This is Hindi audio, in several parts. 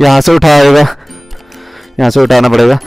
यहाँ से उठाएगा यहाँ से उठाना पड़ेगा।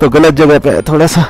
तो गलत जगह पे है थोड़ा सा।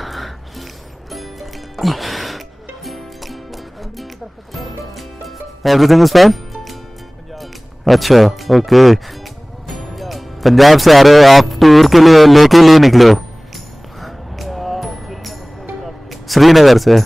एवरीथिंग इज़ फाइन अच्छा ओके पंजाब से आ रहे हो, आप टूर के लिए लेके लिए निकले हो। श्रीनगर से।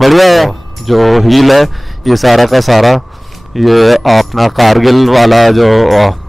बढ़िया है। जो हील है, ये सारा का सारा। ये अपना कारगिल वाला जो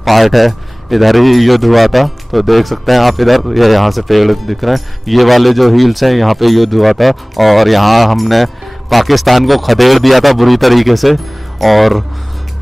पार्ट है, इधर ही युद्ध हुआ था तो देख सकते हैं आप इधर, ये यहाँ से पेड़ दिख रहे हैं। ये वाले जो हील्स हैं, यहाँ पे युद्ध हुआ था, और यहाँ हमने पाकिस्तान को खदेड़ दिया था बुरी तरीके से, और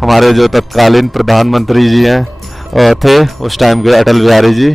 हमारे जो तत्कालीन प्रधानमंत्री जी हैं थे, उस टाइम के अटल बिहारी जी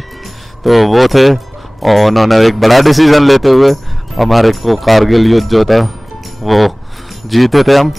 तो वो थे, और उन्होंने एक बड़ा डिसीज़न लेते हुए, हमारे को कारगिल युद्ध जो था, वो जीते थे हम।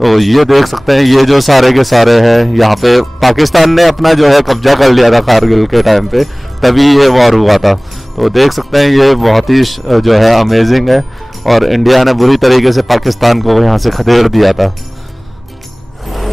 तो ये देख सकते हैं ये जो सारे के सारे हैं यहाँ पे पाकिस्तान ने अपना जो है कब्जा कर लिया था कारगिल के टाइम पे तभी ये वॉर हुआ था। तो देख सकते हैं ये बहुत ही जो है अमेजिंग है और इंडिया ने बुरी तरीके से पाकिस्तान को यहाँ से खदेड़ दिया था।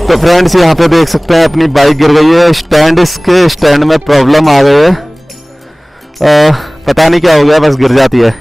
तो फ्रेंड्स यहाँ पे देख सकते हैं अपनी बाइक गिर गई है स्टैंड इसके स्टैंड में प्रॉब्लम आ गई है। अ, पता नहीं क्या हो गया बस गिर जाती है।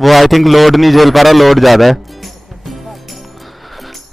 वो आई थिंक लोड नहीं झेल पा रहा लोड ज़्यादा है।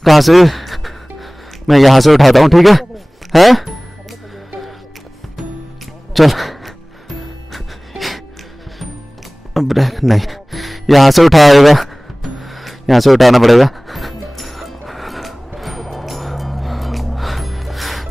कहाँ से? मैं यहाँ से उठाता हूँ, ठीक है? हैं? चल। ब्रेक नहीं। यहाँ से उठाएगा यहाँ से उठाना पड़ेगा।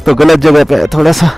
तो गलत जगह पे थोड़ा सा।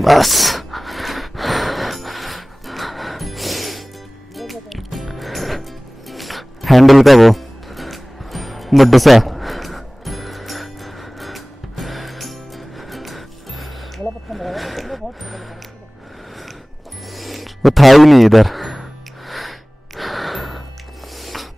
बस। हैंडल का वो मुड्ड सा। वो था ही नहीं इधर।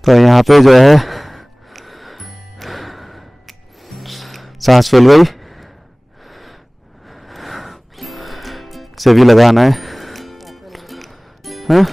तो यहाँ पे जो है सांस फूल गई से भी लगाना है। हाँ?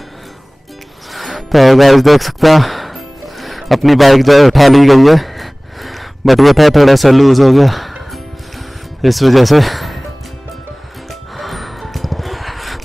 तो गाइस देख सकते हैं। अपनी बाइक जो है उठा ली गई है। बट ये था, थोड़ा सा लूज हो गया। इस वजह से।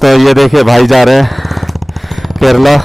तो ये देखिए, भाई जा रहे हैं केरला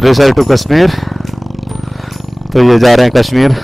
रिसर टू कश्मीर। तो ये जा रहे हैं कश्मीर।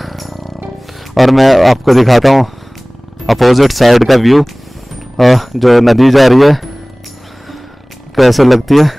और मैं आपको दिखाता हूँ अपोजिट साइड का व्यू जो नदी जा रही है, कैसे लगती है?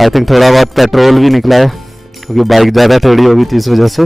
आई थिंक थोड़ा बहुत पेट्रोल भी निकला है। क्योंकि बाइक ज़्यादा टेढ़ी होगी थी इस वजह से।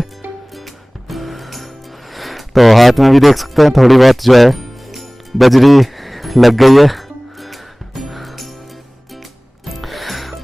तो हाथ में भी देख सकते हैं, थोड़ी बहुत जो है, बजरी लग गई है।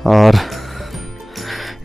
और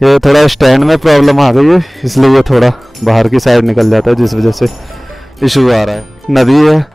ये थोड़ा स्टैंड में प्रॉब्लम आ गई है, इसलिए ये थोड़ा बाहर की साइड निकल जाता है, जिस वजह से इशू आ रहा है। नदी है,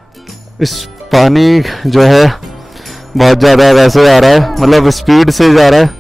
इस पानी जो है, बहुत ज़्यादा वैसे आ रहा है मतलब स्पीड से जा रहा है।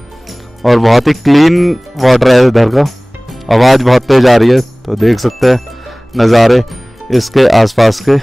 और बहुत ही क्लीन वाटर है इधर का। आवाज़ बहुत तेज आ रही है तो देख सकते हैं नज़ारे इसके आसपास के।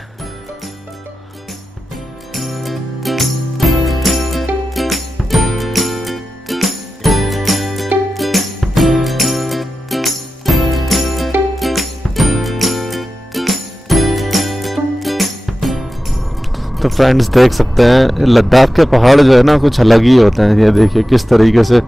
तो फ्रेंड्स देख सकते हैं, लद्दाख के पहाड़ जो है ना, कुछ अलग ही होते हैं। ये देखिए किस तरीके से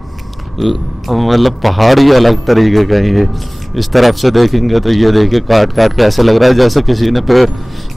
मतलब पहाड़ ही अलग तरीके का है इस तरफ़ से देखेंगे तो ये देखिए काट काट के ऐसे लग रहा है जैसे किसी ने पे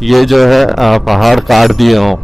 ये जो है पहाड़ काट दिए हों।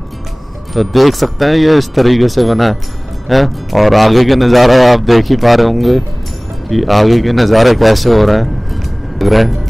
तो देख सकते हैं ये इस तरीके से बना है, है? और आगे के नज़ारा आप देख ही पा रहे होंगे कि आगे के नज़ारे कैसे हो रहे हैं लग रहे हैं।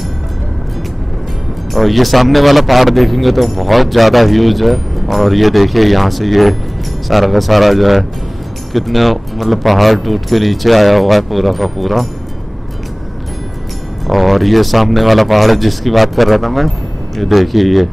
और ये सामने वाला पहाड़ देखेंगे तो बहुत ज़्यादा ह्यूज है। और ये देखिए यहाँ से ये सारा का सारा जो है कितने मतलब पहाड़ टूट के नीचे आया हुआ है पूरा का पूरा। और ये सामने वाला पहाड़ जिसकी बात कर रहा था मैं, ये देखिए ये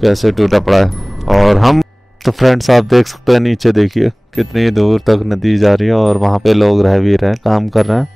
कैसे टूटा पड़ा है। और हम तो फ्रेंड्स आप देख सकते हैं नीचे देखिए, कितनी दूर तक नदी जा रही है और वहाँ पे लोग रह भी रहे हैं, काम कर रहे हैं।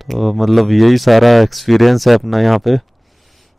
तो मतलब यही सारा एक्सपीरियंस है अपना यहाँ पे।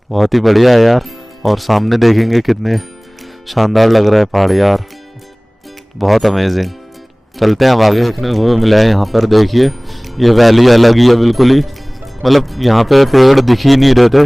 बहुत ही बढ़िया है यार। और सामने देखेंगे कितने शानदार लग रहा है पहाड़ यार। बहुत अमेजिंग चलते हैं, अब आगे देखने को मिला है, यहाँ पर देखिए, ये वैली अलग ही है, बिल्कुल ही। मतलब यहाँ पे पेड़ दिख ही नहीं रहे थे।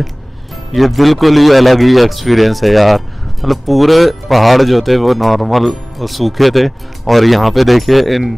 ये बिल्कुल ही अलग ही एक्सपीरियंस है यार। मतलब पूरे पहाड़ जो थे, वो नॉर्मल सूखे थे। और यहाँ पे देखिए, इन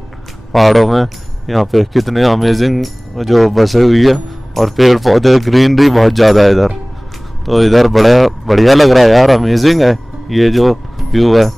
पहाड़ों में यहाँ पे कितने अमेजिंग जो बसे हुई है। और पेड़ पौधे ग्रीनरी बहुत ज़्यादा है इधर। तो इधर बड़ा, बढ़िया लग रहा है यार अमेजिंग है। ये जो व्यू है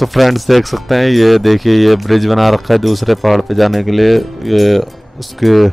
तो फ्रेंड्स देख सकते हैं, ये देखिए, ये ब्रिज बना रखा है दूसरे पहाड़ पे जाने के लिए। ये उसके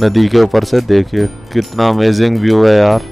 नदी के ऊपर से देखिए, कितना अमेजिंग व्यू है यार।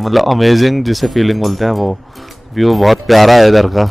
मतलब अमेजिंग जिसे फीलिंग बोलते हैं वो। व्यू बहुत प्यारा है इधर का।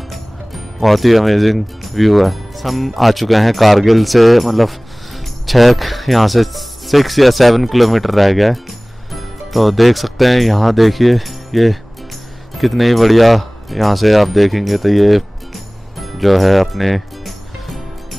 बहुत ही अमेजिंग व्यू है। हम आ चुके हैं कारगिल से मतलब छः यहाँ से सिक्स या सेवन किलोमीटर रह है। तो देख सकते हैं, यहाँ देखिए, ये कितने ही बढ़िया यहाँ से आप देखेंगे तो ये जो है अपने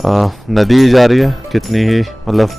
आ, नदी जा रही है कितनी ही मतलब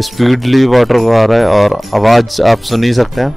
स्पीडली वाटर को आ रहा है और आवाज़ आप सुन ही सकते हैं।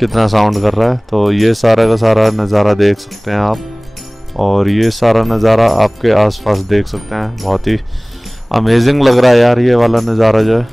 कितना साउंड कर रहा है तो ये सारा का सारा नज़ारा देख सकते हैं आप और ये सारा नज़ारा आपके आसपास देख सकते हैं। बहुत ही अमेजिंग लग रहा है यार ये वाला नज़ारा जो है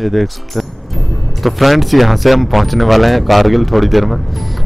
ये देख सकते हैं। तो फ्रेंड्स यहाँ से हम पहुँचने वाले हैं कारगिल थोड़ी देर में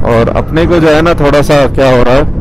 और अपने को जो है ना थोड़ा सा क्या हो रहा है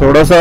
थोड़ा सा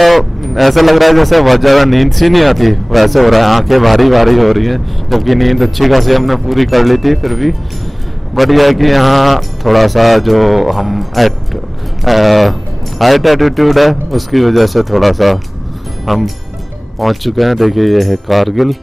ऐसा लग रहा है जैसे बहुत ज़्यादा नींद सी नहीं आती। वैसे हो रहा है, आँखें भारी भारी हो रही हैं, जबकि नींद अच्छी खासी हमने पूरी कर ली थी, फिर भी बट यह है कि यहाँ थोड़ा सा जो हम एट हाइट एटीट्यूड है, उसकी वजह से थोड़ा सा हम पहुँच चुके हैं। देखिए, ये है कारगिल।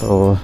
तो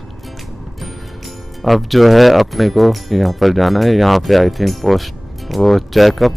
अब जो है अपने को यहाँ पर जाना है। यहाँ पे आई थिंक पोस्ट वो चेकअप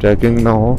चेकिंग ना हो।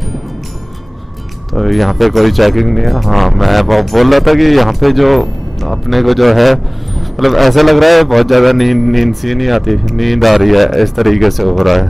तो यहाँ पे कोई चेकिंग नहीं है। हाँ मैं बोल रहा था कि यहाँ पे जो अपने को जो है मतलब ऐसा लग रहा है बहुत ज़्यादा नींद नींद सी नहीं आती। नींद आ रही है, इस तरीके से हो रहा है।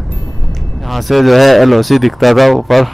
यहाँ से जो है एलओसी दिखता था ऊपर,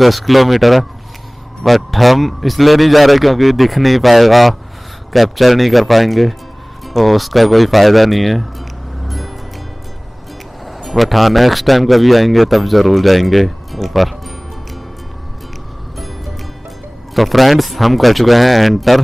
दस किलोमीटर है। बट हम इसलिए नहीं जा रहे क्योंकि दिख नहीं पाएगा कैप्चर नहीं कर पाएँगे तो उसका कोई फ़ायदा नहीं है। बट हाँ नेक्स्ट टाइम कभी आएँगे, तब ज़रूर जाएँगे ऊपर। तो फ्रेंड्स हम कर चुके हैं एंटर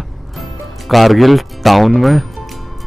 कारगिल टाउन में।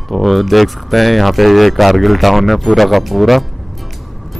तो देख सकते हैं, यहाँ पे ये कारगिल टाउन है पूरा का पूरा।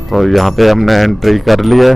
तो यहाँ पे हमने एंट्री कर ली है।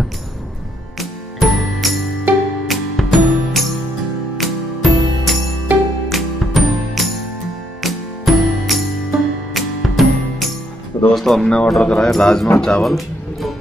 दोस्तों, हमने ऑर्डर करा है राजमा चावल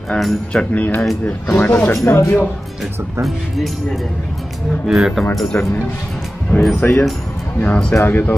एंड चटनी है ये टमाटो चटनी। देख सकते हैं। ये टमाटो चटनी। तो ये सही है। यहाँ से आगे तो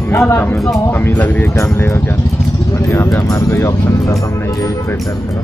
कमी लग रही है क्या मिलेगा, क्या नहीं। बट यहाँ पे हमारे को ये ऑप्शन मिला था, हमने यही प्रेफर करा।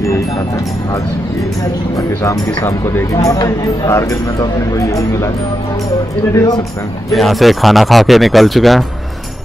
यही खाते हैं। आज ये, बाकी शाम की शाम को देखेंगे। कारगिल में तो अपने को यही मिला है। तो देख सकते हैं। यहाँ से खाना खा के निकल चुके हैं।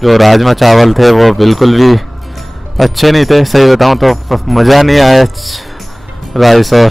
जो राजमा चावल थे, वो बिल्कुल भी अच्छे नहीं थे सही बताऊँ तो मज़ा नहीं आया राइस और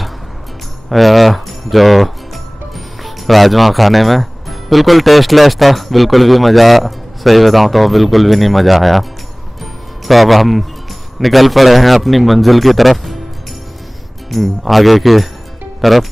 जो राजमा खाने में। बिल्कुल टेस्टलेस था बिल्कुल भी मज़ा सही बताऊँ तो बिल्कुल भी नहीं मज़ा आया। तो अब हम निकल पड़े हैं अपनी मंजिल की तरफ़ हम्म, आगे की तरफ़।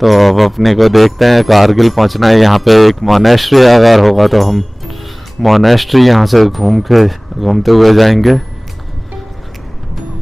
तो अब अपने को देखते हैं कारगिल पहुँचना है यहाँ पे एक मोनेस्ट्री अगर होगा तो हम मोनेस्ट्री यहाँ से घूम के घूमते हुए जाएँगे।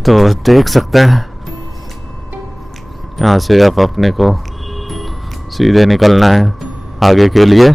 तो देख सकते हैं। यहाँ से अब अपने को सीधे निकलना है आगे के लिए।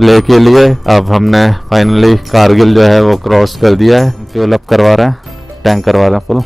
ले के लिए अब हमने फाइनली कारगिल जो है वो क्रॉस कर दिया है। फ्यूल अप करवा रहे हैं टैंक करवा रहे हैं फुल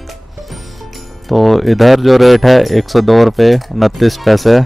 तो इधर जो रेट है, एक सौ दो रुपये उनतीस पैसे।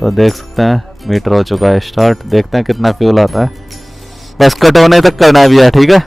तो देख सकते हैं मीटर हो चुका है स्टार्ट देखते हैं कितना फ्यूल आता है। बस कट होने तक करना भी है, ठीक है?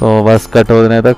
तो बस कट होने तक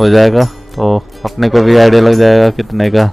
हो जाएगा। तो अपने को भी आइडिया लग जाएगा कितने का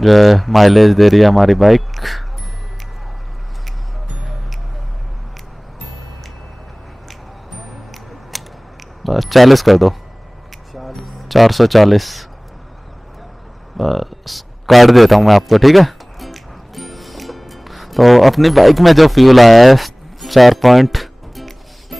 जो है माइलेज दे रही है हमारी बाइक बस चालीस कर दो। चार सौ चालीस। बस काट देता हूँ मैं आपको, ठीक है? तो अपनी बाइक में जो फ्यूल आया है, चार पॉइंट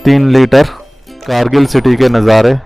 तीन लीटर कारगिल सिटी के नज़ारे,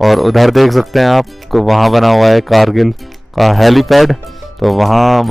और उधर देख सकते हैं आप को वहाँ बना हुआ है कारगिल का हेलीपैड। तो वहाँ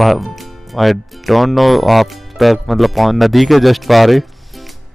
आई डोंट नो आप तक मतलब नदी के जस्ट पार ही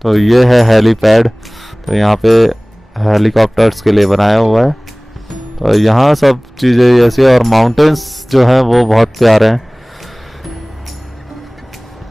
तो ये है हेलीपैड। तो यहाँ पे हेलीकॉप्टर्स के लिए बनाया हुआ है। तो यहाँ सब चीज़ें ऐसी और माउंटेन्स जो हैं वो बहुत प्यारे हैं।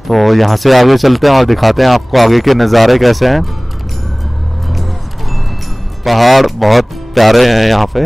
तो यहाँ से आगे चलते हैं और दिखाते हैं आपको आगे के नज़ारे कैसे हैं। पहाड़ बहुत प्यारे हैं यहाँ पे।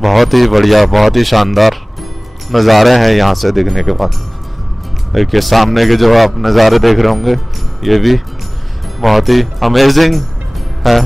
बहुत ही बढ़िया, बहुत ही शानदार नज़ारे हैं यहाँ से दिखने के बाद। देखिए, सामने के जो आप नज़ारे देख रहे होंगे, ये भी बहुत ही अमेजिंग है।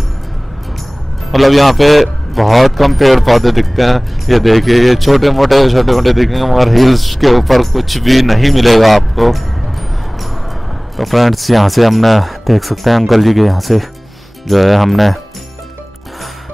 मतलब यहाँ पे बहुत कम पेड़ पौधे दिखते हैं। ये देखिए, ये छोटे मोटे छोटे मोटे दिखेंगे, मगर हिल्स के ऊपर कुछ भी नहीं मिलेगा आपको। तो फ्रेंड्स यहाँ से हमने देख सकते हैं, अंकल जी के यहाँ से। जो है हमने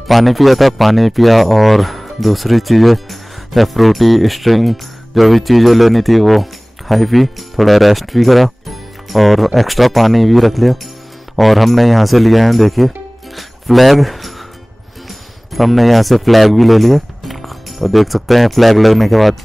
पानी पिया था पानी पिया और दूसरी चीज़ें या फ्रूटी स्ट्रिंग जो भी चीज़ें लेनी थी वो खाई पी थोड़ा रेस्ट भी करा और एक्स्ट्रा पानी भी रख लिया। और हमने यहाँ से लिया है देखिए फ्लैग हमने यहाँ से फ्लैग भी ले लिए। तो देख सकते हैं फ्लैग लगने के बाद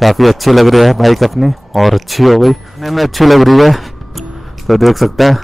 काफ़ी अच्छी लग रही है बाइक अपनी और अच्छी हो गई। देखने में अच्छी लग रही है। तो देख सकते हैं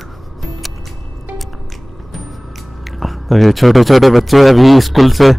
तो ये छोटे छोटे बच्चे अभी स्कूल से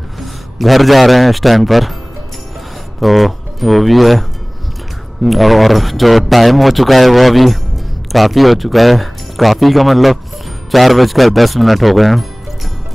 घर जा रहे हैं इस टाइम पर। तो वो भी है। और जो टाइम हो चुका है वो अभी काफ़ी हो चुका है। काफ़ी का मतलब चार बजकर दस मिनट हो गए हैं।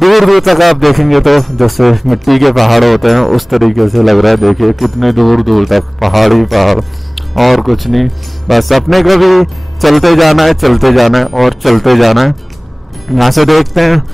दूर दूर तक आप देखेंगे तो जैसे मिट्टी के पहाड़ होते हैं, उस तरीके से लग रहा है। देखिए कितने दूर दूर तक, पहाड़ ही पहाड़, और कुछ नहीं। बस अपने को भी चलते जाना है, चलते जाना है, और चलते जाना है। यहाँ से देखते हैं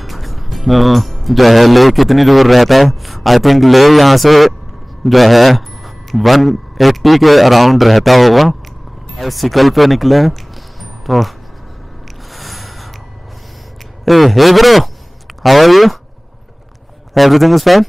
जो है, ले कितनी दूर रहता है? आई थिंक ले यहाँ से जो है 180 के अराउंड रहता होगा। सिकल पे निकले हैं। तो ए hey bro how are you everything is fine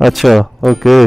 अच्छा ओके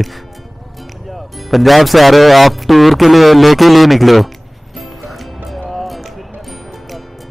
पंजाब से आ रहे हो, आप टूर के लिए, लेके लिए निकले हो?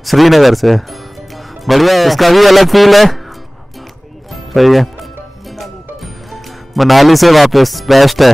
श्रीनगर से? बढ़िया है। इसका भी अलग फील है। सही है। मनाली से वापस बेस्ट है।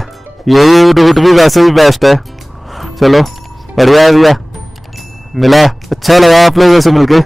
यही रूट भी वैसे भी बेस्ट है। चलो, बढ़िया है भैया। मिला। अच्छा लगा आप लोगों से मिलके।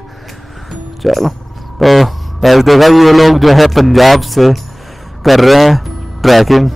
चलो तो आज देखा ये लोग जो है पंजाब से कर रहे हैं ट्रैकिंग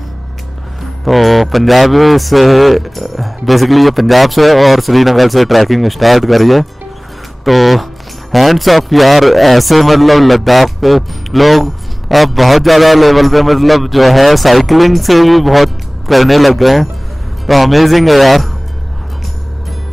तो पंजाब से बेसिकली ये पंजाब से और श्रीनगर से ट्रैकिंग स्टार्ट करी है। तो हैंड्स ऑफ़ यार ऐसे मतलब लद्दाख पे लोग अब बहुत ज़्यादा लेवल पे मतलब जो है साइकिलिंग से भी बहुत करने लग गए हैं तो अमेजिंग है यार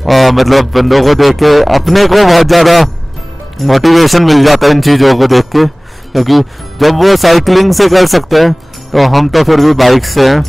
आ, मतलब बंदों को देख के अपने को बहुत ज़्यादा मोटिवेशन मिल जाता है इन चीज़ों को देख के क्योंकि जब वो साइकिलिंग से कर सकते हैं तो हम तो फिर भी बाइक से हैं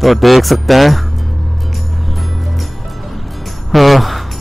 तो देख सकते हैं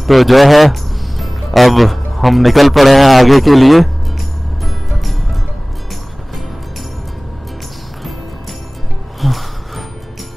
तो जो है अब हम निकल पड़े हैं आगे के लिए।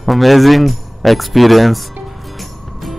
अमेजिंग एक्सपीरियंस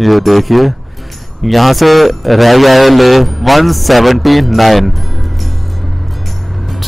ये देखिए, यहाँ से रह गया ले 179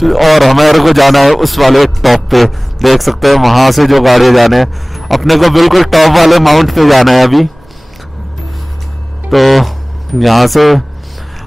और हमारे को जाना है उस वाले टॉप पे। देख सकते हैं वहाँ से जो गाड़ी जाने अपने को बिल्कुल टॉप वाले माउंट पे जाना है अभी। तो यहाँ से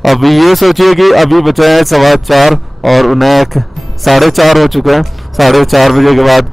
अभी ये सोचिए कि अभी बचे हैं सवा चार और उन्हें साढ़े चार हो चुके हैं। साढ़े चार बजे के बाद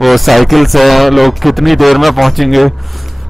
वो साइकिल से हैं, लोग कितनी देर में पहुँचेंगे?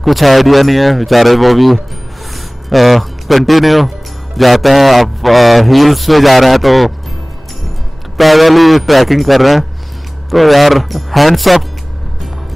कुछ आइडिया नहीं है, बेचारे वो भी कंटिन्यू जाते हैं। अब हील्स पे जा रहे हैं तो पैदल ही ट्रैकिंग कर रहे हैं। तो यार हैंड्स अप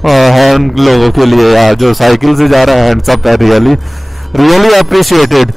है उन लोगों के लिए यार, जो साइकिल से जा रहे हैं हैंड्स अप है रियली रियली अप्रिशिएटेड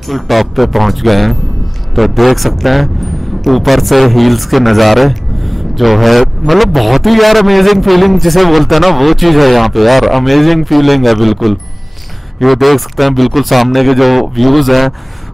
बिल्कुल टॉप पे पहुँच गए हैं। तो देख सकते हैं, ऊपर से हील्स के नज़ारे जो है मतलब बहुत ही यार अमेजिंग फीलिंग जिसे बोलते हैं ना, वो चीज़ है यहाँ पे यार अमेजिंग फीलिंग है बिल्कुल। ये देख सकते हैं, बिल्कुल सामने के जो व्यूज़ हैं,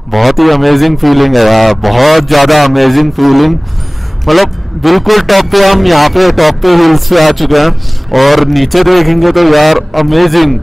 बहुत ही अमेजिंग फीलिंग है यार, बहुत ज़्यादा अमेजिंग फीलिंग मतलब बिल्कुल टॉप पे हम यहाँ पे, टॉप पे हिल्स पे आ चुके हैं, और नीचे देखेंगे तो यार अमेजिंग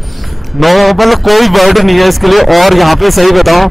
नो मतलब कोई वर्ड नहीं है इसके लिए। और यहाँ पे सही बताऊँ,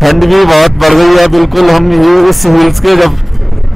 ठंड भी बहुत बढ़ गई है, बिल्कुल हम इस हिल्स के जब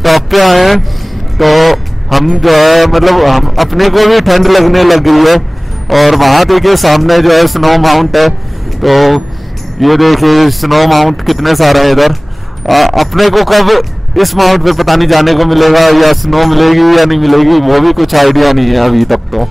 टॉप पे आए हैं तो हम जो है मतलब हम अपने को भी ठंड लगने लग गई है। और वहाँ देखिए सामने जो है स्नो माउंट है तो ये देखिए स्नो माउंट कितने सारे हैं इधर। अपने को कब इस माउंट पे पता नहीं जाने को मिलेगा, या स्नो मिलेगी या नहीं मिलेगी, वो भी कुछ आइडिया नहीं है अभी तक तो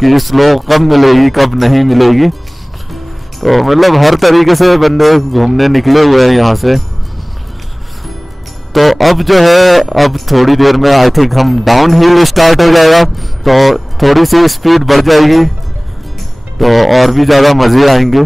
कि स्नो कब मिलेगी, कब नहीं मिलेगी। तो मतलब हर तरीके से बंदे घूमने निकले हुए हैं यहाँ से। तो अब जो है अब थोड़ी देर में आई थिंक हम डाउन हिल स्टार्ट हो जाएगा। तो थोड़ी सी स्पीड बढ़ जाएगी। तो और भी ज़्यादा मज़े आएँगे।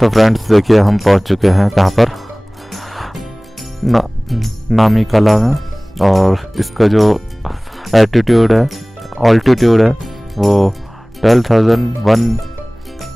तो फ्रेंड्स देखिए हम पहुँच चुके हैं कहाँ पर? ना, नामी कला में। और इसका जो एटीट्यूड है ऑल्टीट्यूड है वो twelve thousand one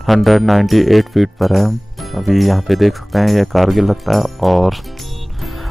hundred ninety eight feet पर है। अभी यहाँ पे देख सकते हैं, ये कारगिल लगता है और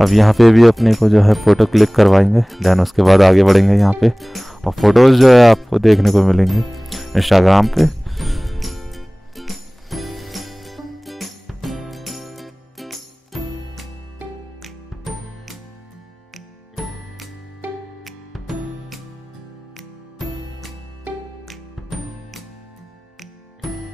अब यहाँ पे भी अपने को जो है फ़ोटो क्लिक करवाएँगे देन उसके बाद आगे बढ़ेंगे यहाँ पे और फ़ोटोज़ जो है आपको देखने को मिलेंगे। इंस्टाग्राम पे